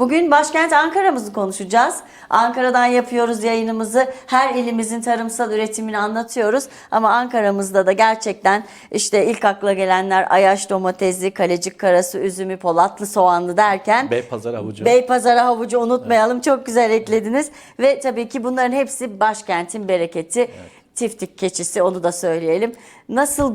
Bugün başkent Ankara'mızı konuşacağız. Ankara'dan yapıyoruz yayınımızı. Her ilimizin tarımsal üretimini anlatıyoruz. Ama Ankara'mızda da gerçekten işte ilk akla gelenler Ayaş domatesi, Kalecik karası, üzümü, Polatlı soğanlı derken Beypazarı havucu. Beypazarı havucu unutmayalım. Çok güzel eklediniz. Ve tabii ki bunların hepsi başkentin bereketi. Tiftik keçisi onu da söyleyelim. Nasıl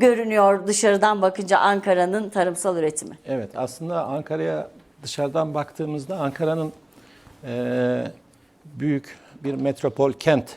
görünüyor dışarıdan bakınca Ankara'nın tarımsal üretimi? Evet aslında Ankara'ya dışarıdan baktığımızda Ankara'nın eee, büyük bir metropol kent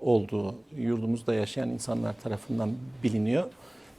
olduğu yurdumuzda yaşayan insanlar tarafından biliniyor.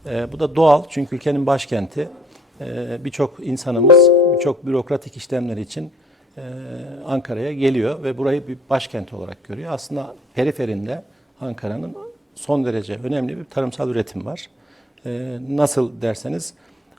Eee, bu da doğal çünkü ülkenin başkenti. Eee, birçok insanımız birçok bürokratik işlemler için eee, Ankara'ya geliyor ve burayı bir başkent olarak görüyor. Aslında periferinde Ankara'nın son derece önemli bir tarımsal üretim var. Eee, nasıl derseniz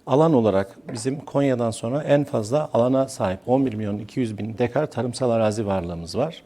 alan olarak bizim Konya'dan sonra en fazla alana sahip 11 milyon 200 bin dekar tarımsal arazi varlığımız var.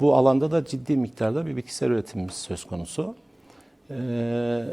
Bu alanda da ciddi miktarda bir bitkisel üretimimiz söz konusu. Ee,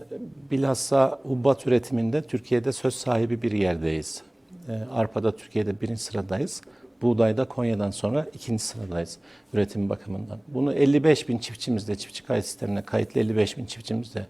bilhassa hububat üretiminde Türkiye'de söz sahibi bir yerdeyiz. Ee, arpa'da Türkiye'de birinci sıradayız. Buğdayda Konya'dan sonra ikinci sıradayız üretim bakımından. Bunu 55 bin çiftçimizle, çiftçi kayıt sistemine kayıtlı 55 bin çiftçimizle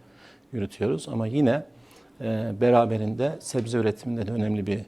yürütüyoruz. Ama yine beraberinde sebze üretiminde de önemli bir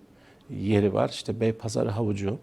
yeri var. İşte Beypazarı havucu,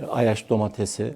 e, Ayaş domatesi,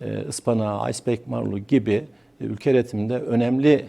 e, ıspanağı, iceberg marulu gibi e, ülke üretiminde önemli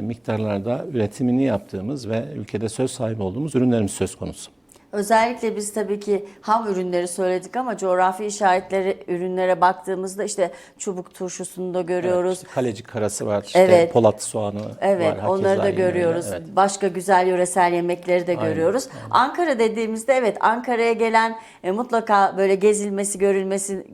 miktarlarda üretimini yaptığımız ve ülkede söz sahibi olduğumuz ürünlerimiz söz konusu. Özellikle biz tabii ki ham ürünleri söyledik ama coğrafi işaretleri ürünlere baktığımızda işte çubuk turşusunu da görüyoruz. Evet, işte kalecik karası var, işte Evet. Polat soğanı Evet, var. hakeza onları da yine öyle, görüyoruz. evet. Başka güzel yöresel yemekleri de Aynen, görüyoruz. Ankara dediğimizde evet Ankara'ya gelen e, mutlaka böyle gezilmesi, görülmesi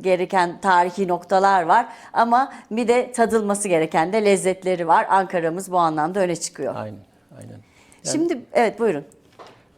gereken tarihi noktalar var ama bir de tadılması gereken de lezzetleri var. Ankara'mız bu anlamda öne çıkıyor. Aynen, aynen. Şimdi evet buyurun.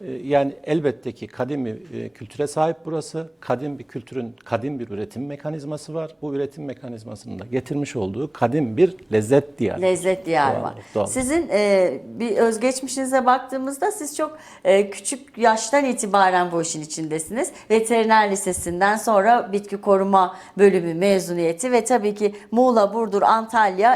Ee, Yani elbette ki kadim bir e, kültüre sahip burası. Kadim bir kültürün kadim bir üretim mekanizması var. Bu üretim mekanizmasının da getirmiş olduğu kadim bir lezzet diyarı. Lezzet diyarı Doğal, var. doğal. Sizin e, bir özgeçmişinize baktığımızda siz çok e, küçük yaştan itibaren bu işin içindesiniz. Veteriner Lisesi'nden sonra bitki koruma bölümü mezuniyeti ve tabii ki Muğla, Burdur, Antalya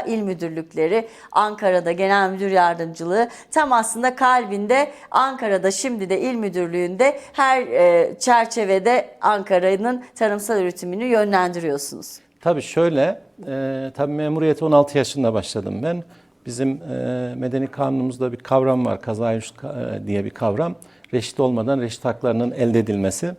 il müdürlükleri, Ankara'da genel müdür yardımcılığı tam aslında kalbinde Ankara'da şimdi de il müdürlüğünde her e, çerçevede Ankara'nın tarımsal üretimini yönlendiriyorsunuz. Tabii şöyle, e, tabii memuriyete 16 yaşında başladım ben. Bizim e, medeni kanunumuzda bir kavram var, kazayüz e, diye bir kavram. Reşit olmadan reşit haklarının elde edilmesi.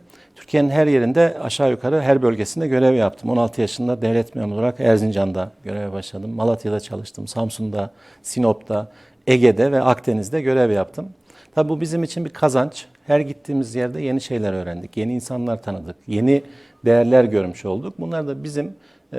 Türkiye'nin her yerinde aşağı yukarı her bölgesinde görev yaptım. 16 yaşında devlet memuru olarak Erzincan'da göreve başladım. Malatya'da çalıştım, Samsun'da, Sinop'ta, Ege'de ve Akdeniz'de görev yaptım. Tabii bu bizim için bir kazanç. Her gittiğimiz yerde yeni şeyler öğrendik, yeni insanlar tanıdık, yeni değerler görmüş olduk. Bunlar da bizim e,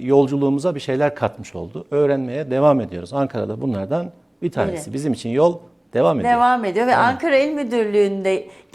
yolculuğumuza bir şeyler katmış oldu. Öğrenmeye devam ediyoruz. Ankara'da bunlardan bir tanesi. Bizim için yol devam ediyor. Devam ediyor ve Ankara İl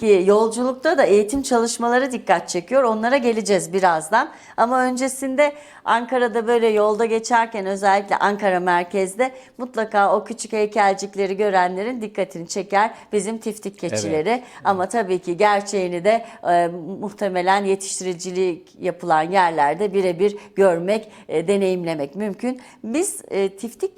Müdürlüğü'ndeki yolculukta da eğitim çalışmaları dikkat çekiyor. Onlara geleceğiz birazdan. Ama öncesinde Ankara'da böyle yolda geçerken özellikle Ankara merkezde mutlaka o küçük heykelcikleri görenlerin dikkatini çeker bizim tiftik keçileri. Ama tabii ki gerçeğini de e, muhtemelen yetiştiricilik yapılan yerlerde birebir görmek, e, deneyimlemek mümkün. Biz e, tiftik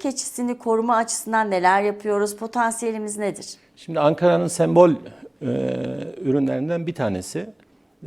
keçisini koruma açısından neler yapıyoruz? Potansiyelimiz nedir? Şimdi Ankara'nın sembol ürünlerinden bir tanesi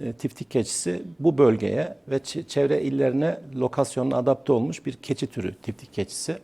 e, tiftik keçisi bu bölgeye ve çevre illerine lokasyonuna adapte olmuş bir keçi türü tiftik keçisi.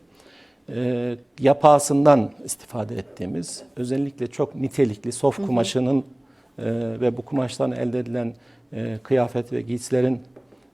E, yapağısından istifade ettiğimiz özellikle çok nitelikli sof kumaşının e, ve bu kumaştan elde edilen e, kıyafet ve giysilerin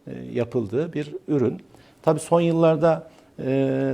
e, yapıldığı bir ürün. Tabii son yıllarda e,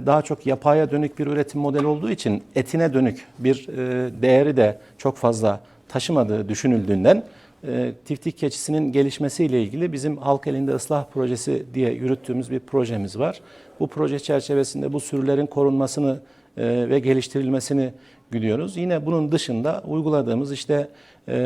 daha çok yapaya dönük bir üretim modeli olduğu için etine dönük bir e, değeri de çok fazla taşımadığı düşünüldüğünden e, tiftik keçisinin gelişmesiyle ilgili bizim halk elinde ıslah projesi diye yürüttüğümüz bir projemiz var. Bu proje çerçevesinde bu sürülerin korunmasını e, ve geliştirilmesini güdüyoruz. Yine bunun dışında uyguladığımız işte e,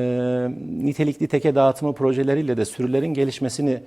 nitelikli teke dağıtımı projeleriyle de sürülerin gelişmesini e,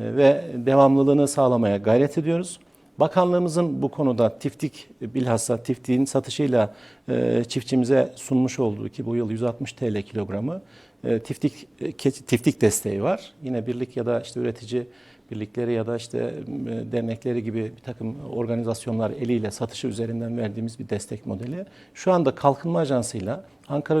ve devamlılığını sağlamaya gayret ediyoruz. Bakanlığımızın bu konuda tiftik bilhassa tiftiğin satışıyla e, çiftçimize sunmuş olduğu ki bu yıl 160 TL kilogramı e, tiftik e, tiftik desteği var. Yine birlik ya da işte üretici birlikleri ya da işte e, dernekleri gibi bir takım organizasyonlar eliyle satışı üzerinden verdiğimiz bir destek modeli. Şu anda Kalkınma Ajansı'yla Ankara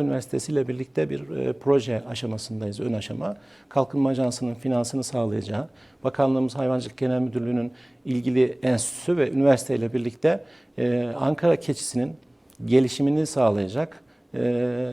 Üniversitesi ile birlikte bir e, proje aşamasındayız, ön aşama. Kalkınma Ajansı'nın finansını sağlayacağı, Bakanlığımız Hayvancılık Genel Müdürlüğü'nün ilgili enstitüsü ve üniversiteyle birlikte e, Ankara keçisinin gelişimini sağlayacak ee,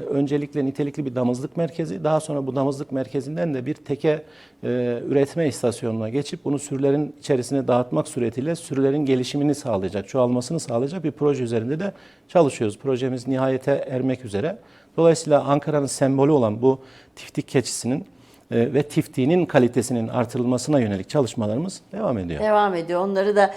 öncelikle nitelikli bir damızlık merkezi, daha sonra bu damızlık merkezinden de bir teke e, üretme istasyonuna geçip bunu sürülerin içerisine dağıtmak suretiyle sürülerin gelişimini sağlayacak, çoğalmasını sağlayacak bir proje üzerinde de çalışıyoruz. Projemiz nihayete ermek üzere. Dolayısıyla Ankara'nın sembolü olan bu tiftik keçisinin e, ve tiftiğinin kalitesinin artırılmasına yönelik çalışmalarımız devam ediyor. Devam ediyor. Onları da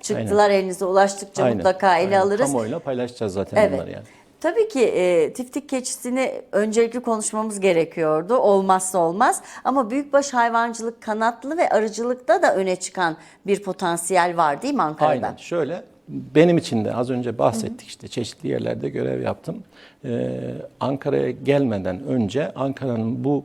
çıktılar elinize ulaştıkça Aynen, mutlaka ele aynen. alırız. Kamuoyuyla paylaşacağız zaten Evet. bunları yani. Tabii ki e, tiftik keçisini öncelikli konuşmamız gerekiyordu. Olmazsa olmaz. Ama büyükbaş hayvancılık kanatlı ve arıcılıkta da öne çıkan bir potansiyel var değil mi Ankara'da? Aynen şöyle benim için de az önce bahsettik işte çeşitli yerlerde görev yaptım. Ee, Ankara'ya gelmeden önce Ankara'nın bu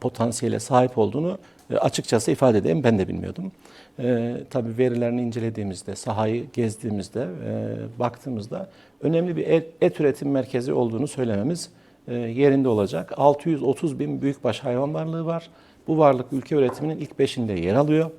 potansiyele sahip olduğunu e, açıkçası ifade edeyim ben de bilmiyordum. Ee, tabii verilerini incelediğimizde, sahayı gezdiğimizde, e, baktığımızda önemli bir et üretim merkezi olduğunu söylememiz e, yerinde olacak. 630 bin büyükbaş hayvan varlığı var. Bu varlık ülke üretiminin ilk beşinde yer alıyor.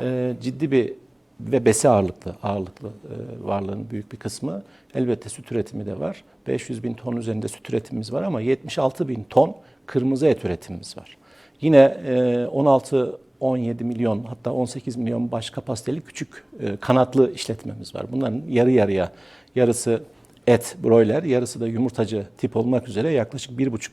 E, ciddi bir ve besi ağırlıklı ağırlıklı e, varlığın büyük bir kısmı. Elbette süt üretimi de var. 500 bin ton üzerinde süt üretimimiz var ama 76 bin ton kırmızı et üretimimiz var. Yine e, 16 17 milyon hatta 18 milyon baş kapasiteli küçük e, kanatlı işletmemiz var. Bunların yarı yarıya yarısı et, broiler, yarısı da yumurtacı tip olmak üzere yaklaşık 1,5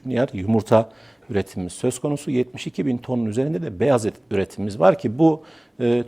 milyar yumurta üretimimiz söz konusu. 72 bin tonun üzerinde de beyaz et üretimimiz var ki bu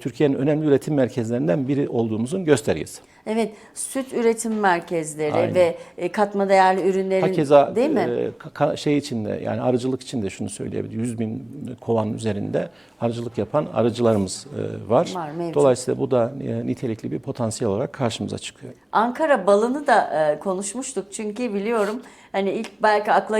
Türkiye'nin önemli üretim merkezlerinden biri olduğumuzun göstergesi. Evet, süt üretim merkezleri Aynen. ve e, katma değerli ürünlerin Hakeza değil mi? e, şey içinde yani arıcılık için de şunu söyleyebilirim. 100 bin kovan üzerinde arıcılık yapan arıcılarımız e, var. Var, mevcut. Dolayısıyla bu da e, nitelikli bir potansiyel olarak karşımıza çıkıyor. Ankara balını da e, konuşmuştuk çünkü biliyorum hani ilk belki akla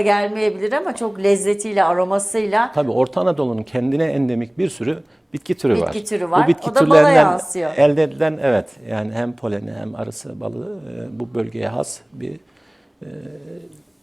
gelmeyebilir ama çok lezzetiyle, aromasıyla Tabii Orta Anadolu'nun kendine endemik bir sürü bitki türü var. Bitki türü var. Bu bitki O da bala yansıyor. elde edilen evet yani hem poleni hem arısı balığı e, bu bölgeye has bir e,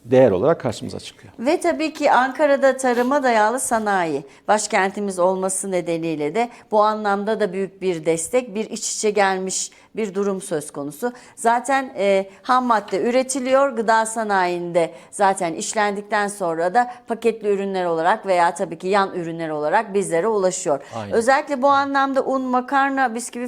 değer olarak karşımıza çıkıyor. Ve tabii ki Ankara'da tarıma dayalı sanayi başkentimiz olması nedeniyle de bu anlamda da büyük bir destek, bir iç içe gelmiş bir durum söz konusu. Zaten e, ham madde üretiliyor, gıda sanayinde zaten işlendikten sonra da paketli ürünler olarak veya tabii ki yan ürünler olarak bizlere ulaşıyor. Aynen. Özellikle bu anlamda un, makarna, bisküvi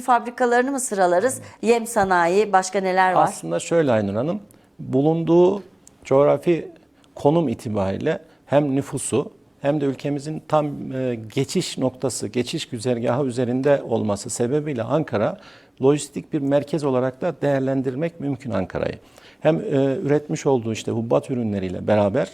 fabrikalarını mı sıralarız? Yem sanayi, başka neler var? Aslında şöyle Aynur Hanım, bulunduğu coğrafi konum itibariyle hem nüfusu hem de ülkemizin tam e, geçiş noktası, geçiş güzergahı üzerinde olması sebebiyle Ankara lojistik bir merkez olarak da değerlendirmek mümkün Ankara'yı. Hem e, üretmiş olduğu işte hububat ürünleriyle beraber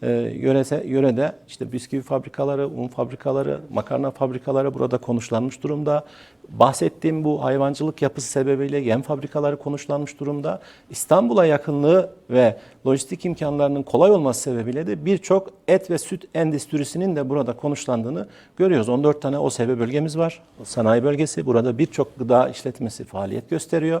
yörese, yörede işte bisküvi fabrikaları, un fabrikaları, makarna fabrikaları burada konuşlanmış durumda. Bahsettiğim bu hayvancılık yapısı sebebiyle yem fabrikaları konuşlanmış durumda. İstanbul'a yakınlığı ve lojistik imkanlarının kolay olması sebebiyle de birçok et ve süt endüstrisinin de burada konuşlandığını görüyoruz. 14 tane OSB bölgemiz var. Sanayi bölgesi. Burada birçok gıda işletmesi faaliyet gösteriyor.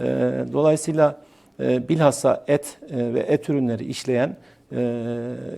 Ee, Dolayısıyla e, bilhassa et e, ve et ürünleri işleyen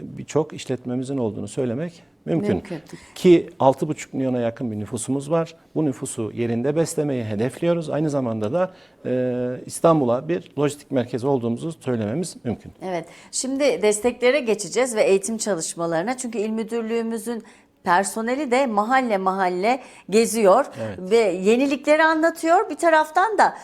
birçok işletmemizin olduğunu söylemek mümkün. Mümkün. Ki 6,5 milyona yakın bir nüfusumuz var. Bu nüfusu yerinde beslemeyi hedefliyoruz. Aynı zamanda da e, İstanbul'a bir lojistik merkezi olduğumuzu söylememiz mümkün. Evet. Şimdi desteklere geçeceğiz ve eğitim çalışmalarına. Çünkü il müdürlüğümüzün personeli de mahalle mahalle geziyor ve yenilikleri anlatıyor. Bir taraftan da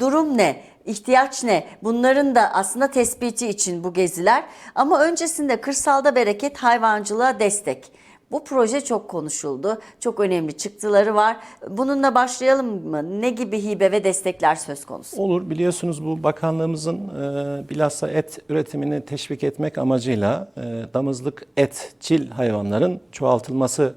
durum ne? İhtiyaç ne? Bunların da aslında tespiti için bu geziler. Ama öncesinde kırsalda bereket hayvancılığa destek. Bu proje çok konuşuldu. Çok önemli çıktıları var. Bununla başlayalım mı? Ne gibi hibe ve destekler söz konusu? Olur. Biliyorsunuz bu bakanlığımızın e, bilhassa et üretimini teşvik etmek amacıyla e, damızlık etçil hayvanların çoğaltılması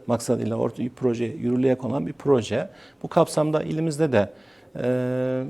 maksadıyla orta bir proje yürürlüğe konan bir proje. Bu kapsamda ilimizde de e,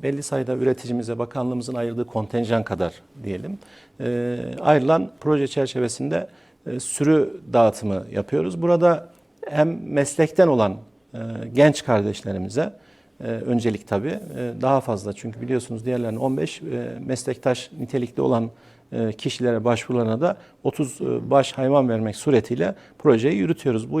belli sayıda üreticimize bakanlığımızın ayırdığı kontenjan kadar diyelim e, ayrılan proje çerçevesinde e, sürü dağıtımı yapıyoruz. Burada hem meslekten olan e, genç kardeşlerimize e, öncelik tabii e, daha fazla çünkü biliyorsunuz diğerlerinin 15 e, meslektaş nitelikli olan e, kişilere başvurularına da 30 e, baş hayvan vermek suretiyle projeyi yürütüyoruz. Bu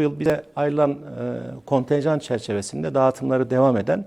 yıl bize ayrılan e, kontenjan çerçevesinde dağıtımları devam eden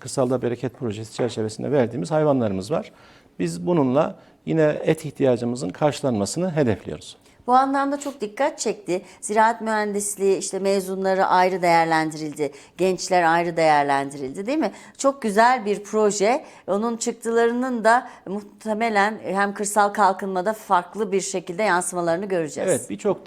Kırsalda Bereket Projesi çerçevesinde verdiğimiz hayvanlarımız var. Biz bununla yine et ihtiyacımızın karşılanmasını hedefliyoruz. Bu anlamda çok dikkat çekti. Ziraat mühendisliği işte mezunları ayrı değerlendirildi. Gençler ayrı değerlendirildi değil mi? Çok güzel bir proje. Onun çıktılarının da muhtemelen hem kırsal kalkınmada farklı bir şekilde yansımalarını göreceğiz. Evet birçok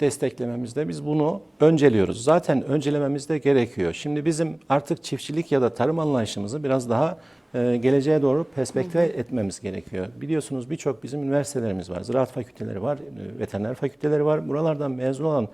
desteklememizde biz bunu önceliyoruz. Zaten öncelememiz de gerekiyor. Şimdi bizim artık çiftçilik ya da tarım anlayışımızı biraz daha geleceğe doğru perspektive etmemiz gerekiyor. Biliyorsunuz birçok bizim üniversitelerimiz var. Ziraat fakülteleri var, e, veteriner fakülteleri var. Buralardan mezun olan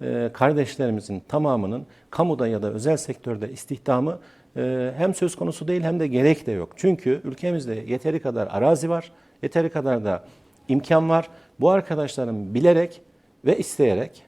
e, kardeşlerimizin tamamının kamuda ya da özel sektörde istihdamı e, hem söz konusu değil hem de gerek de yok. Çünkü ülkemizde yeteri kadar arazi var, yeteri kadar da imkan var. Bu arkadaşların bilerek ve isteyerek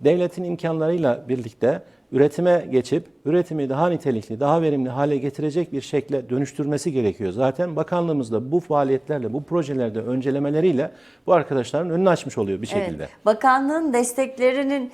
devletin imkanlarıyla birlikte üretime geçip üretimi daha nitelikli, daha verimli hale getirecek bir şekle dönüştürmesi gerekiyor. Zaten bakanlığımız da bu faaliyetlerle, bu projelerde öncelemeleriyle bu arkadaşların önünü açmış oluyor bir şekilde. Evet. Bakanlığın desteklerinin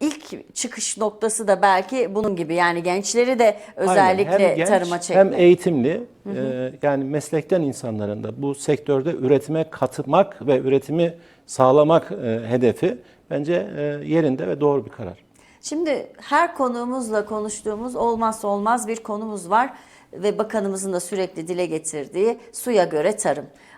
ilk çıkış noktası da belki bunun gibi. Yani gençleri de özellikle Aynen. Hem genç, tarıma çekmek. Hem eğitimli e, yani meslekten insanların da bu sektörde üretime katılmak ve üretimi sağlamak e, hedefi bence e, yerinde ve doğru bir karar. Şimdi her konuğumuzla konuştuğumuz olmazsa olmaz bir konumuz var ve bakanımızın da sürekli dile getirdiği suya göre tarım.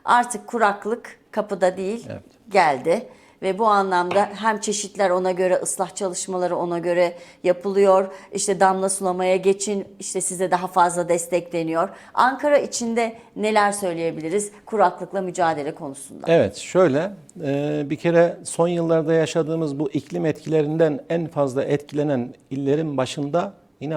Artık kuraklık kapıda değil Evet. geldi ve bu anlamda hem çeşitler ona göre ıslah çalışmaları ona göre yapılıyor. İşte damla sulamaya geçin işte size daha fazla destekleniyor. Ankara içinde neler söyleyebiliriz kuraklıkla mücadele konusunda? Evet şöyle e, bir kere son yıllarda yaşadığımız bu iklim etkilerinden en fazla etkilenen illerin başında yine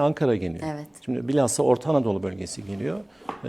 Ankara geliyor. Evet. Şimdi bilhassa Orta Anadolu bölgesi geliyor. E,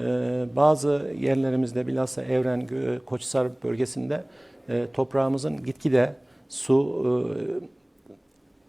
Bazı yerlerimizde bilhassa Evren, Koçhisar bölgesinde e, toprağımızın gitgide su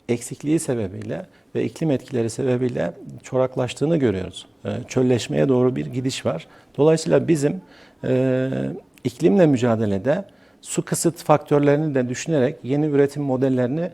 e, eksikliği sebebiyle ve iklim etkileri sebebiyle çoraklaştığını görüyoruz. E, Çölleşmeye doğru bir gidiş var. Dolayısıyla bizim iklimle mücadelede su kısıt faktörlerini de düşünerek yeni üretim modellerini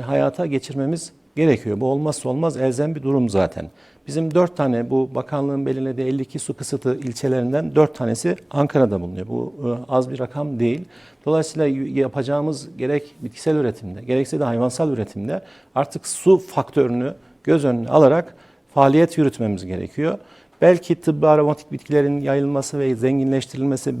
hayata geçirmemiz gerekiyor. Bu olmazsa olmaz elzem bir durum zaten. Bizim dört tane bu bakanlığın belirlediği 52 su kısıtı ilçelerinden dört tanesi Ankara'da bulunuyor. Bu e, az bir rakam değil. Dolayısıyla yapacağımız gerek bitkisel üretimde gerekse de hayvansal üretimde artık su faktörünü göz önüne alarak faaliyet yürütmemiz gerekiyor. Belki tıbbi aromatik bitkilerin yayılması ve zenginleştirilmesi,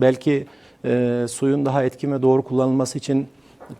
belki e, suyun daha etkin ve doğru kullanılması için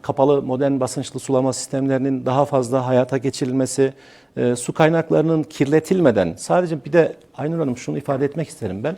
kapalı modern basınçlı sulama sistemlerinin daha fazla hayata geçirilmesi, e, su kaynaklarının kirletilmeden, sadece bir de Aynur Hanım şunu ifade etmek isterim ben.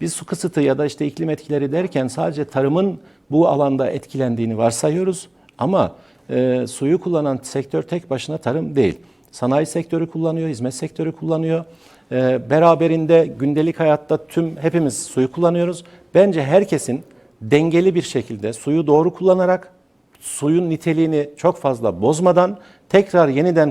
Biz su kısıtı ya da işte iklim etkileri derken sadece tarımın bu alanda etkilendiğini varsayıyoruz. Ama e, suyu kullanan sektör tek başına tarım değil. Sanayi sektörü kullanıyor, hizmet sektörü kullanıyor. E, beraberinde gündelik hayatta tüm hepimiz suyu kullanıyoruz. Bence herkesin dengeli bir şekilde suyu doğru kullanarak suyun niteliğini çok fazla bozmadan tekrar yeniden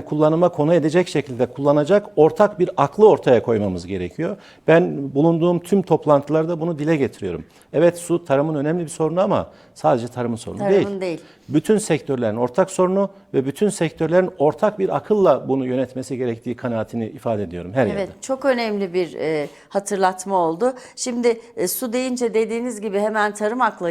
kullanıma konu edecek şekilde kullanacak ortak bir aklı ortaya koymamız gerekiyor. Ben bulunduğum tüm toplantılarda bunu dile getiriyorum. Evet su tarımın önemli bir sorunu ama sadece tarımın sorunu Tarımın değil. değil. Bütün sektörlerin ortak sorunu ve bütün sektörlerin ortak bir akılla bunu yönetmesi gerektiği kanaatini ifade ediyorum her Evet, yerde. çok önemli bir e, hatırlatma oldu. Şimdi e, su deyince dediğiniz gibi hemen tarım akla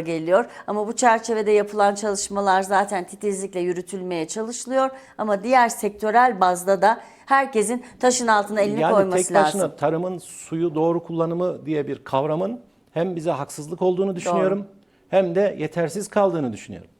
geliyor ama bu çerçevede yapılan çalışmalar zaten titizlikle yürütülmeye çalışılıyor ama diğer sektörel bazda da herkesin taşın altına elini yani koyması tek başına lazım. tarımın suyu doğru kullanımı diye bir kavramın hem bize haksızlık olduğunu düşünüyorum hem de yetersiz kaldığını düşünüyorum.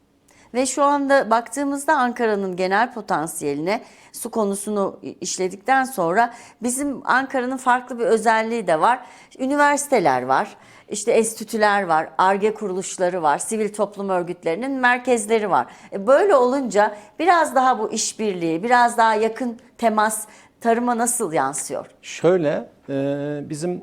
Ve şu anda baktığımızda Ankara'nın genel potansiyeline su konusunu işledikten sonra bizim Ankara'nın farklı bir özelliği de var. Üniversiteler var, işte enstitüler var, ARGE kuruluşları var, sivil toplum örgütlerinin merkezleri var. E böyle olunca biraz daha bu işbirliği, biraz daha yakın temas tarıma nasıl yansıyor? Şöyle, e, bizim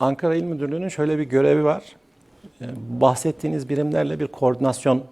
Ankara İl Müdürlüğü'nün şöyle bir görevi var. E, bahsettiğiniz birimlerle bir koordinasyon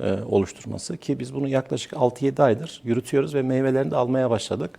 e, oluşturması ki biz bunu yaklaşık 6-7 aydır yürütüyoruz ve meyvelerini de almaya başladık.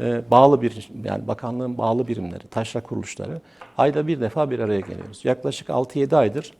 E, bağlı bir yani bakanlığın bağlı birimleri, taşra kuruluşları ayda bir defa bir araya geliyoruz. Yaklaşık 6-7 aydır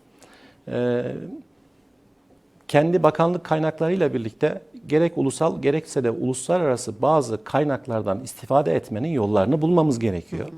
e, kendi bakanlık kaynaklarıyla birlikte gerek ulusal gerekse de uluslararası bazı kaynaklardan istifade etmenin yollarını bulmamız gerekiyor.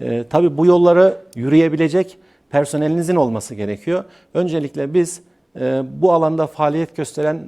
Ee, tabii bu yolları yürüyebilecek personelinizin olması gerekiyor. Öncelikle biz e, bu alanda faaliyet gösteren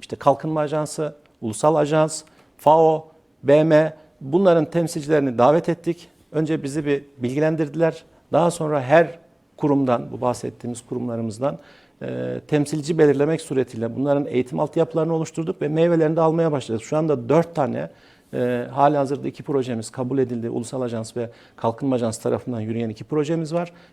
işte Kalkınma Ajansı, Ulusal Ajans, FAO, BM bunların temsilcilerini davet ettik. Önce bizi bir bilgilendirdiler. Daha sonra her kurumdan, bu bahsettiğimiz kurumlarımızdan e, temsilci belirlemek suretiyle bunların eğitim altyapılarını oluşturduk ve meyvelerini de almaya başladık. Şu anda dört tane e, hali hazırda iki projemiz kabul edildi. Ulusal Ajans ve Kalkınma Ajansı tarafından yürüyen iki projemiz var.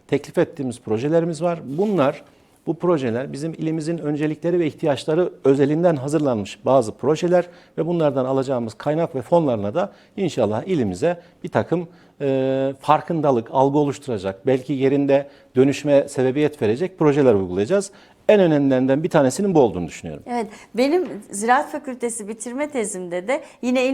Teklif ettiğimiz projelerimiz var. Bunlar bu projeler bizim ilimizin öncelikleri ve ihtiyaçları özelinden hazırlanmış bazı projeler ve bunlardan alacağımız kaynak ve fonlarla da inşallah ilimize bir takım e, farkındalık, algı oluşturacak, belki yerinde dönüşme sebebiyet verecek projeler uygulayacağız. En önemlilerinden bir tanesinin bu olduğunu düşünüyorum. Evet, benim Ziraat Fakültesi bitirme tezimde de yine il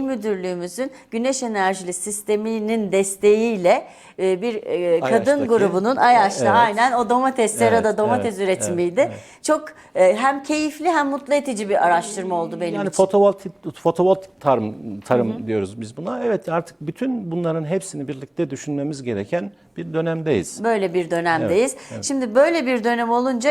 müdürlüğümüzün güneş enerjili sisteminin desteğiyle e, bir e, kadın Ayaş'taki- grubunun Ayaş'ta Evet. aynen o domates, serada Evet, domates evet, üretimiydi. evet, Çok e, hem keyifli hem mutlu edici bir araştırma oldu benim yani için. fotovoltaik, fotovoltaik tarım, tarım diyoruz biz buna. Evet artık bütün bunların hepsini birlikte düşünmemiz gereken bir dönemdeyiz. Böyle bir dönemdeyiz. Evet, evet. Şimdi böyle bir dönem olunca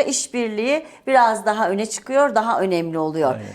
işbirliği biraz daha öne çıkıyor, daha önemli oluyor. Aynen.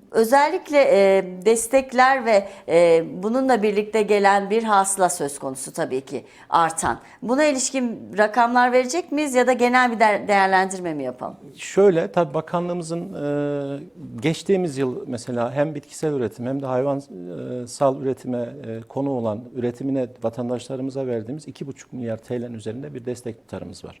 Özellikle e, destekler ve e, bununla birlikte gelen bir hasıla söz konusu tabii ki artan. Buna ilişkin rakamlar verecek miyiz ya da genel bir de- değerlendirme mi yapalım? Şöyle tabii bakanlığımızın e, geçtiğimiz yıl mesela hem bitkisel üretim hem de hayvansal üretime e, konu olan üretimine vatandaşlarımıza verdiğimiz 2,5 milyar TL'nin üzerinde bir destek tutarımız var.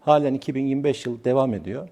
Halen 2025 yıl devam ediyor.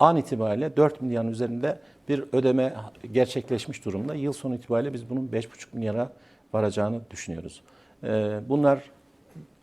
An itibariyle 4 milyarın üzerinde bir ödeme gerçekleşmiş durumda. Yıl sonu itibariyle biz bunun 5,5 milyara varacağını düşünüyoruz. E, bunlar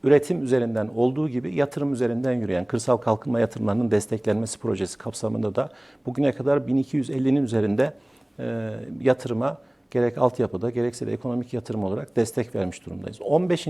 üretim üzerinden olduğu gibi yatırım üzerinden yürüyen kırsal kalkınma yatırımlarının desteklenmesi projesi kapsamında da bugüne kadar 1250'nin üzerinde e, yatırıma gerek altyapıda gerekse de ekonomik yatırım olarak destek vermiş durumdayız. 15.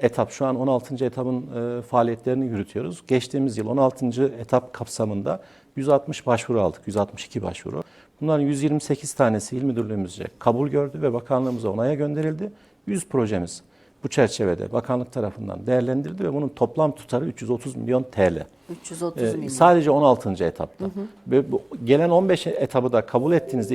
etap şu an 16. etapın e, faaliyetlerini yürütüyoruz. Geçtiğimiz yıl 16. etap kapsamında 160 başvuru aldık, 162 başvuru. Bunların 128 tanesi il müdürlüğümüzce kabul gördü ve bakanlığımıza onaya gönderildi. 100 projemiz bu çerçevede bakanlık tarafından değerlendirildi ve bunun toplam tutarı 330 milyon TL. 330 Ee, milyon. sadece 16. etapta. Ve bu gelen 15 etabı da kabul ettiğinizde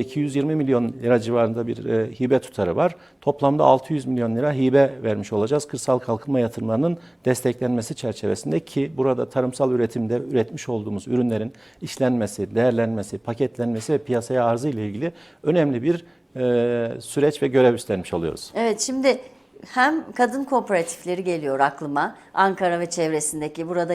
220 milyon lira civarında bir e, hibe tutarı var. Toplamda 600 milyon lira hibe vermiş olacağız kırsal kalkınma yatırımlarının desteklenmesi çerçevesinde ki burada tarımsal üretimde üretmiş olduğumuz ürünlerin işlenmesi, değerlenmesi, paketlenmesi ve piyasaya arzı ile ilgili önemli bir e, süreç ve görev üstlenmiş oluyoruz. Evet şimdi hem kadın kooperatifleri geliyor aklıma Ankara ve çevresindeki burada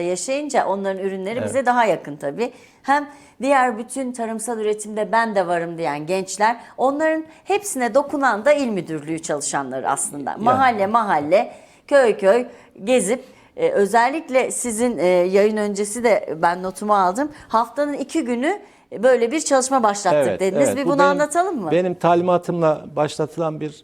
yaşayınca onların ürünleri bize daha yakın tabii. Hem diğer bütün tarımsal üretimde ben de varım diyen gençler onların hepsine dokunan da il müdürlüğü çalışanları aslında. Mahalle mahalle köy köy gezip e, özellikle sizin e, yayın öncesi de ben notumu aldım. Haftanın iki günü böyle bir çalışma başlattık dediniz. evet. Bir Bu bunu benim- anlatalım mı? Benim talimatımla başlatılan bir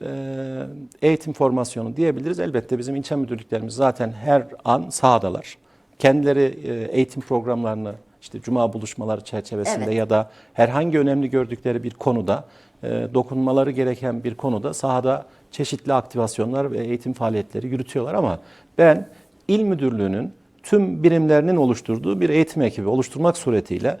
e, eğitim formasyonu diyebiliriz. Elbette bizim ilçe müdürlüklerimiz zaten her an sahadalar. Kendileri e, eğitim programlarını işte cuma buluşmaları çerçevesinde Evet. ya da herhangi önemli gördükleri bir konuda e, dokunmaları gereken bir konuda sahada çeşitli aktivasyonlar ve eğitim faaliyetleri yürütüyorlar ama ben il müdürlüğünün tüm birimlerinin oluşturduğu bir eğitim ekibi oluşturmak suretiyle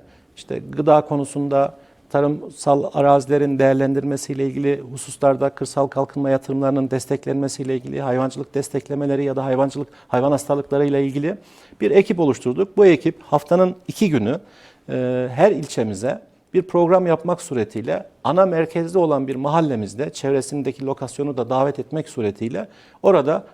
işte gıda konusunda tarımsal arazilerin değerlendirmesiyle ilgili hususlarda kırsal kalkınma yatırımlarının desteklenmesiyle ilgili hayvancılık desteklemeleri ya da hayvancılık hayvan hastalıklarıyla ilgili bir ekip oluşturduk. Bu ekip haftanın iki günü e, her ilçemize bir program yapmak suretiyle ana merkezde olan bir mahallemizde çevresindeki lokasyonu da davet etmek suretiyle orada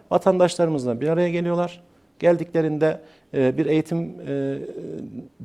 vatandaşlarımızla bir araya geliyorlar. Geldiklerinde e, bir eğitim e,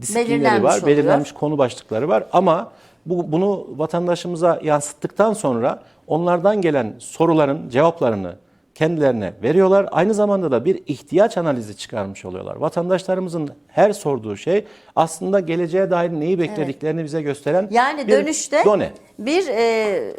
disiplinleri Belirlenmiş var, oluyor. belirlenmiş konu başlıkları var ama bu, bunu vatandaşımıza yansıttıktan sonra onlardan gelen soruların cevaplarını kendilerine veriyorlar. Aynı zamanda da bir ihtiyaç analizi çıkarmış oluyorlar. Vatandaşlarımızın her sorduğu şey aslında geleceğe dair neyi beklediklerini bize gösteren Yani bir dönüşte done. bir e,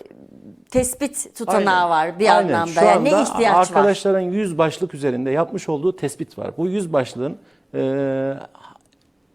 tespit tutanağı Aynen. var bir Aynen. anlamda. Şu Yani ne ihtiyaç var? arkadaşların 100 başlık üzerinde yapmış olduğu tespit var. Bu 100 başlığın e,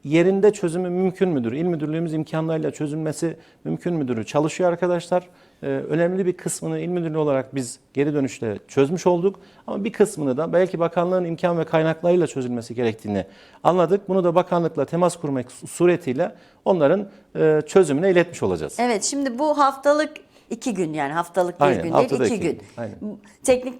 yerinde çözümü mümkün müdür? İl müdürlüğümüz imkanlarıyla çözülmesi mümkün müdür? Çalışıyor arkadaşlar. E, önemli bir kısmını il müdürlüğü olarak biz geri dönüşte çözmüş olduk. Ama bir kısmını da belki bakanlığın imkan ve kaynaklarıyla çözülmesi gerektiğini anladık. Bunu da bakanlıkla temas kurmak suretiyle onların e, çözümüne iletmiş olacağız. Evet şimdi bu haftalık iki gün yani haftalık bir Aynen, gün değil iki gün. gün, aynen. Teknik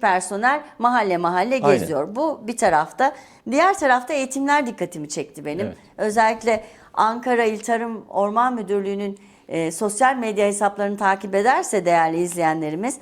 personel mahalle mahalle Aynen. geziyor. Bu bir tarafta. Diğer tarafta eğitimler dikkatimi çekti benim. Evet. Özellikle Ankara İl Tarım Orman Müdürlüğü'nün e, sosyal medya hesaplarını takip ederse değerli izleyenlerimiz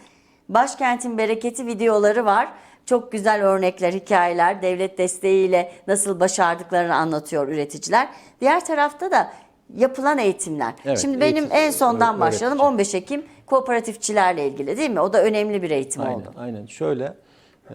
Başkentin Bereketi videoları var. Çok güzel örnekler, hikayeler, devlet desteğiyle nasıl başardıklarını anlatıyor üreticiler. Diğer tarafta da yapılan eğitimler. Evet, Şimdi benim eğitim, en sondan başlayalım. 15 Ekim kooperatifçilerle ilgili değil mi? O da önemli bir eğitim Aynen, oldu. aynen. Şöyle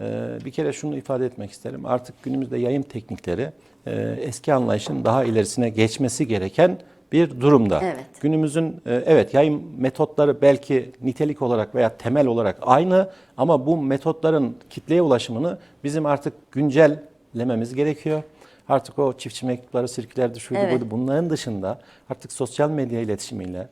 e, bir kere şunu ifade etmek isterim. Artık günümüzde yayın teknikleri e, eski anlayışın daha ilerisine geçmesi gereken bir durumda. Evet. Günümüzün e, evet yayın metotları belki nitelik olarak veya temel olarak aynı ama bu metotların kitleye ulaşımını bizim artık güncellememiz gerekiyor. Artık o çiftçi mektupları, sirkülerdi, şuydu Evet. buydu. Bunların dışında artık sosyal medya iletişimiyle,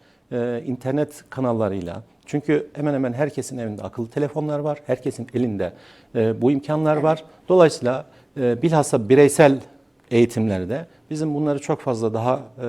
e, internet kanallarıyla, çünkü hemen hemen herkesin evinde akıllı telefonlar var, herkesin elinde e, bu imkanlar var. Dolayısıyla e, bilhassa bireysel eğitimlerde bizim bunları çok fazla daha e,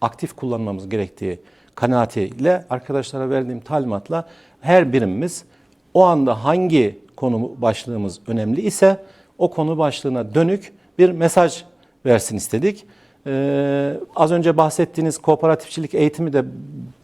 aktif kullanmamız gerektiği kanaatiyle arkadaşlara verdiğim talimatla her birimimiz o anda hangi konu başlığımız önemli ise o konu başlığına dönük bir mesaj versin istedik. Ee, az önce bahsettiğiniz kooperatifçilik eğitimi de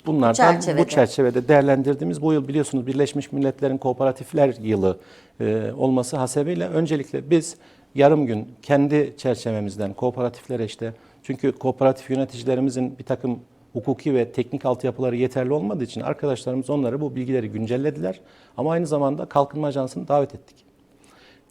bunlardan çerçevede. bu çerçevede değerlendirdiğimiz bu yıl biliyorsunuz Birleşmiş Milletler'in Kooperatifler Yılı e, olması hasebiyle öncelikle biz yarım gün kendi çerçevemizden kooperatiflere işte çünkü kooperatif yöneticilerimizin bir takım hukuki ve teknik altyapıları yeterli olmadığı için arkadaşlarımız onları bu bilgileri güncellediler. Ama aynı zamanda Kalkınma Ajansı'nı davet ettik.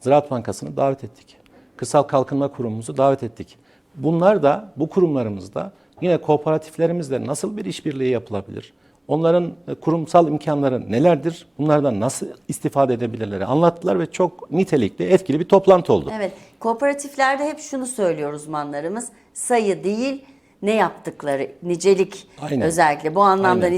Ziraat Bankası'nı davet ettik. Kırsal Kalkınma Kurumumuzu davet ettik. Bunlar da bu kurumlarımızda yine kooperatiflerimizle nasıl bir işbirliği yapılabilir? Onların e, kurumsal imkanları nelerdir? Bunlardan nasıl istifade edebilirleri anlattılar ve çok nitelikli, etkili bir toplantı oldu. Evet, kooperatiflerde hep şunu söylüyor uzmanlarımız. Sayı değil, ne yaptıkları, nicelik Aynen. özellikle. Bu anlamda Aynen.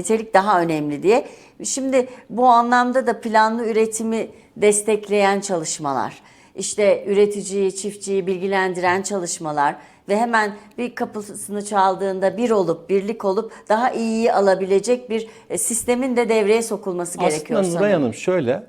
nitelik daha önemli diye. Şimdi bu anlamda da planlı üretimi destekleyen çalışmalar, işte üreticiyi, çiftçiyi bilgilendiren çalışmalar ve hemen bir kapısını çaldığında bir olup, birlik olup daha iyiyi alabilecek bir e, sistemin de devreye sokulması gerekiyor Aslında Nuray sanırım. Hanım şöyle,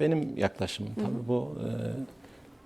benim yaklaşımım tabii bu e,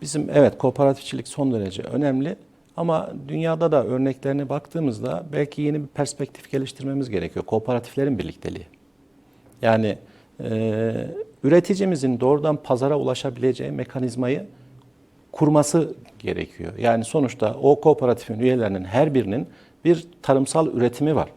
bizim evet kooperatifçilik son derece önemli ama dünyada da örneklerine baktığımızda belki yeni bir perspektif geliştirmemiz gerekiyor. Kooperatiflerin birlikteliği. Yani e, üreticimizin doğrudan pazara ulaşabileceği mekanizmayı kurması gerekiyor. Yani sonuçta o kooperatifin üyelerinin her birinin bir tarımsal üretimi var.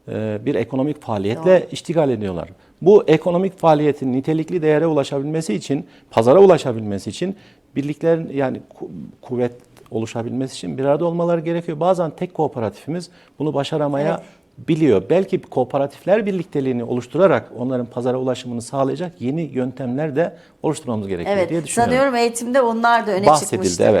Ee, Bir ekonomik faaliyetle iştigal ediyorlar. Bu ekonomik faaliyetin nitelikli değere ulaşabilmesi için, pazara ulaşabilmesi için birliklerin yani ku- kuvvet oluşabilmesi için bir arada olmaları gerekiyor. Bazen tek kooperatifimiz bunu başaramaya Evet. Biliyor. Belki kooperatifler birlikteliğini oluşturarak onların pazara ulaşımını sağlayacak yeni yöntemler de oluşturmamız gerekiyor diye Evet, düşünüyorum sanıyorum eğitimde onlar da öne bahsedildi çıkmıştı.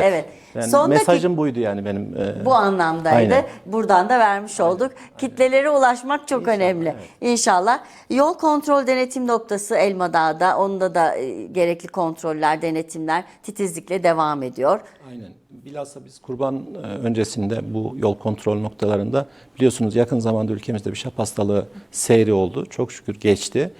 evet. Yani Son dakika- mesajım buydu yani benim. e, Bu anlamdaydı. Aynen. Buradan da vermiş olduk. Kitlelere ulaşmak çok önemli. İnşallah. Yol kontrol denetim noktası Elmadağ'da. Onda da e, gerekli kontroller, denetimler titizlikle devam ediyor. Aynen. Bilhassa biz kurban e, öncesinde bu yol kontrol noktalarında biliyorsunuz yakın zamanda ülkemizde bir şap hastalığı seyri oldu. Çok şükür geçti.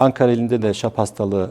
Ankara ilinde de şap hastalığı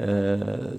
e,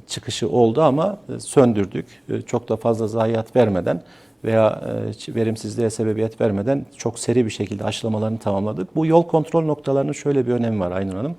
çıkışı oldu ama e, söndürdük. Çok da fazla zayiat vermeden veya e, verimsizliğe sebebiyet vermeden çok seri bir şekilde aşılamalarını tamamladık. Bu yol kontrol noktalarının şöyle bir önemi var Aynur Hanım.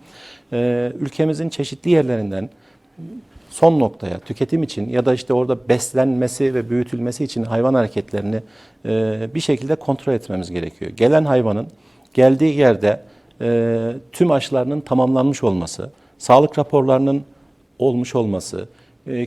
Ülkemizin çeşitli yerlerinden son noktaya tüketim için ya da işte orada beslenmesi ve büyütülmesi için hayvan hareketlerini e, bir şekilde kontrol etmemiz gerekiyor. Gelen hayvanın geldiği yerde e, tüm aşılarının tamamlanmış olması, sağlık raporlarının olmuş olması, e,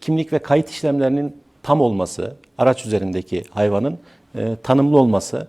kimlik ve kayıt işlemlerinin tam olması, araç üzerindeki hayvanın e, tanımlı olması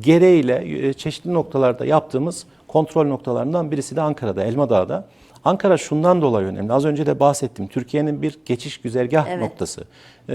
gereğiyle e, çeşitli noktalarda yaptığımız kontrol noktalarından birisi de Ankara'da, Elmadağ'da. Ankara şundan dolayı önemli. Az önce de bahsettim. Türkiye'nin bir geçiş güzergah Evet. noktası. Ee,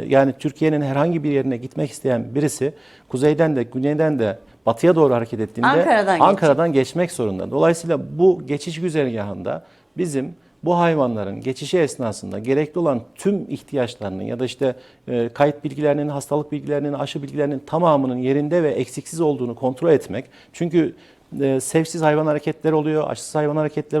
yani Türkiye'nin herhangi bir yerine gitmek isteyen birisi kuzeyden de güneyden de batıya doğru hareket ettiğinde Ankara'dan Ankara'dan geçmek zorunda. Dolayısıyla bu geçiş güzergahında bizim bu hayvanların geçişi esnasında gerekli olan tüm ihtiyaçlarının ya da işte e, kayıt bilgilerinin, hastalık bilgilerinin, aşı bilgilerinin tamamının yerinde ve eksiksiz olduğunu kontrol etmek. Çünkü e, sevsiz hayvan hareketleri oluyor, aşısız hayvan hareketleri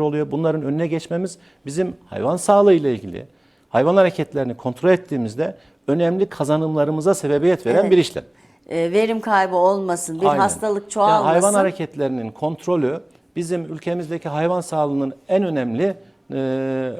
oluyor. Bunların önüne geçmemiz bizim hayvan sağlığı ile ilgili hayvan hareketlerini kontrol ettiğimizde önemli kazanımlarımıza sebebiyet veren Evet. bir işlem. E, verim kaybı olmasın, bir Aynen. hastalık Yani çoğalmasın. hayvan hareketlerinin kontrolü bizim ülkemizdeki hayvan sağlığının en önemli e,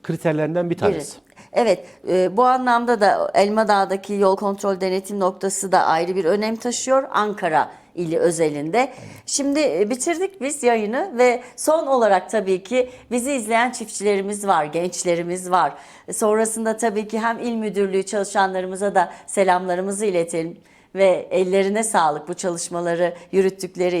kriterlerinden bir Biri. tanesi. Evet, e, bu anlamda da Elmadağ'daki yol kontrol denetim noktası da ayrı bir önem taşıyor Ankara ili özelinde. Şimdi e, bitirdik biz yayını ve son olarak tabii ki bizi izleyen çiftçilerimiz var, gençlerimiz var. Sonrasında tabii ki hem il müdürlüğü çalışanlarımıza da selamlarımızı iletelim ve ellerine sağlık bu çalışmaları yürüttükleri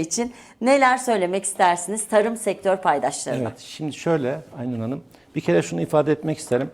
için. Neler söylemek istersiniz tarım sektör paydaşlarına? Evet, şimdi şöyle Aynur Hanım, bir kere şunu ifade etmek isterim.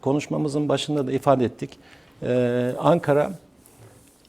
Konuşmamızın başında da ifade ettik. Ee, Ankara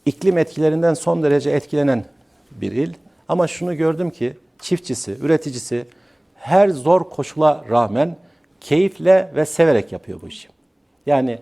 iklim etkilerinden son derece etkilenen bir il. Ama şunu gördüm ki çiftçisi, üreticisi her zor koşula rağmen keyifle ve severek yapıyor bu işi. Yani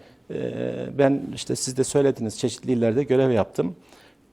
ben işte siz de söylediniz çeşitli illerde görev yaptım.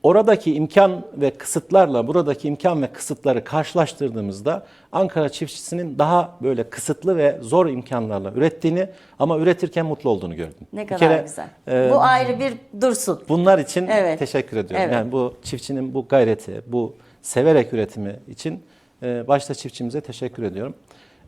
Oradaki imkan ve kısıtlarla buradaki imkan ve kısıtları karşılaştırdığımızda Ankara çiftçisinin daha böyle kısıtlı ve zor imkanlarla ürettiğini ama üretirken mutlu olduğunu gördüm. Ne Bir kadar kere, güzel. e, bu ayrı bir dursun. Bunlar için Evet. teşekkür ediyorum. Evet. Yani bu çiftçinin bu gayreti, bu severek üretimi için e, başta çiftçimize teşekkür ediyorum.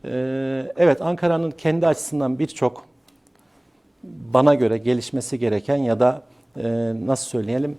E, evet Ankara'nın kendi açısından birçok bana göre gelişmesi gereken ya da e, nasıl söyleyelim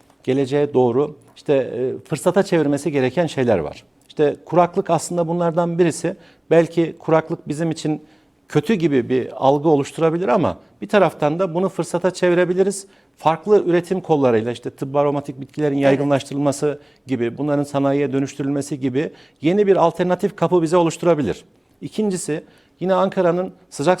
geleceğe doğru işte e, fırsata çevirmesi gereken şeyler var. İşte kuraklık aslında bunlardan birisi. Belki kuraklık bizim için kötü gibi bir algı oluşturabilir ama bir taraftan da bunu fırsata çevirebiliriz. Farklı üretim kollarıyla işte tıbbi aromatik bitkilerin yaygınlaştırılması gibi, bunların sanayiye dönüştürülmesi gibi yeni bir alternatif kapı bize oluşturabilir. İkincisi yine Ankara'nın sıcak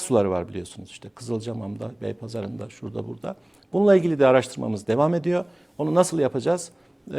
suları var biliyorsunuz. İşte Kızılcamam'da, Beypazarı'nda, şurada burada. Bununla ilgili de araştırmamız devam ediyor. Onu nasıl yapacağız? Ee,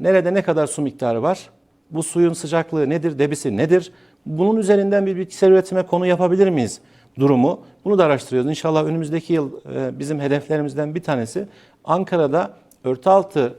nerede ne kadar su miktarı var? Bu suyun sıcaklığı nedir, debisi nedir? Bunun üzerinden bir bitkisel üretime konu yapabilir miyiz? Durumu. Bunu da araştırıyoruz. İnşallah önümüzdeki yıl e, bizim hedeflerimizden bir tanesi Ankara'da örtü altı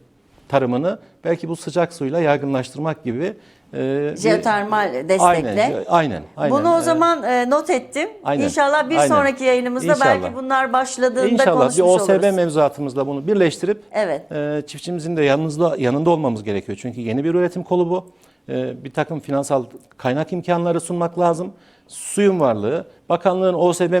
tarımını belki bu sıcak suyla yaygınlaştırmak gibi e, bir- Jeotermal destekle. Aynen, aynen, aynen. Bunu o zaman e, not ettim. Aynen, İnşallah bir aynen. sonraki yayınımızda İnşallah. belki bunlar başladığında İnşallah bir konuşmuş OSB oluruz. mevzuatımızla bunu birleştirip Evet. e, çiftçimizin de yanınızda yanında olmamız gerekiyor. Çünkü yeni bir üretim kolu bu. E, bir takım finansal kaynak imkanları sunmak lazım. Suyun varlığı, bakanlığın OSB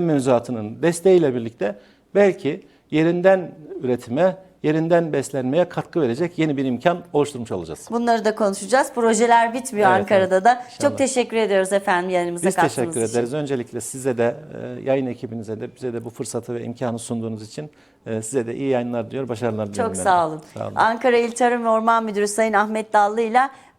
mevzuatının desteğiyle birlikte belki yerinden üretime, yerinden beslenmeye katkı verecek yeni bir imkan oluşturmuş olacağız. Bunları da konuşacağız. Projeler bitmiyor Evet, Ankara'da evet. da. İnşallah. Çok teşekkür ediyoruz efendim yanımıza Biz kattığınız teşekkür için. ederiz. Öncelikle size de, e, yayın ekibinize de, bize de bu fırsatı ve imkanı sunduğunuz için e, size de iyi yayınlar diyor, başarılar diliyorum. Çok sağ olun. Sağ olun. Ankara İl Tarım ve Orman Müdürü Sayın Ahmet Dallı ile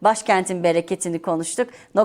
başkentin bereketini konuştuk.